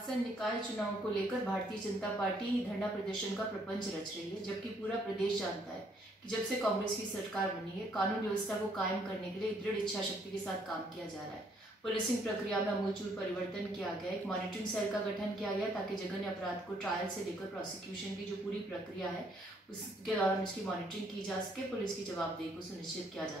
चुनाव को लेकर भारतीय जनता पार्टी धरना प्रदर्शन का प्रपंच रच रही है, जबकि पूरा प्रदेश जानता है कि जब से कांग्रेस की सरकार बनी है, कानून व्यवस्था को कायम करने के लिए दृढ़ इच्छा शक्ति के साथ काम किया जा रहा है। पुलिसिंग प्रक्रिया में अमूलचूल परिवर्तन किया गया, एक मॉनिटरिंग सेल का गठन किया गया ताकि जघन्य अपराध को ट्रायल से लेकर प्रोसिक्यूशन की जो पूरी प्रक्रिया है, उसके दौरान उसकी मॉनिटरिंग की जा सके, पुलिस की जवाबदेही को सुनिश्चित किया जा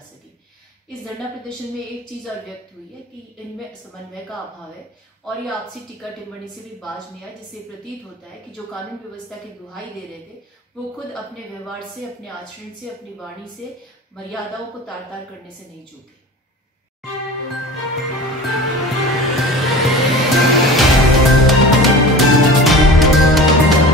सके। इस धरना प्रदर्शन में एक चीज़ और व्यक्त हुई है कि इनमें समन्वय का अभाव है और ये आपसी टीका टिप्पणी से भी बाज नहीं आया जिससे प्रतीत होता है कि जो कानून व्यवस्था की दुहाई दे रहे थे, वो खुद अपने व्यवहार से, अपने आचरण से, अपनी वाणी से, मर्यादाओं को तार तार करने से नहीं चूके।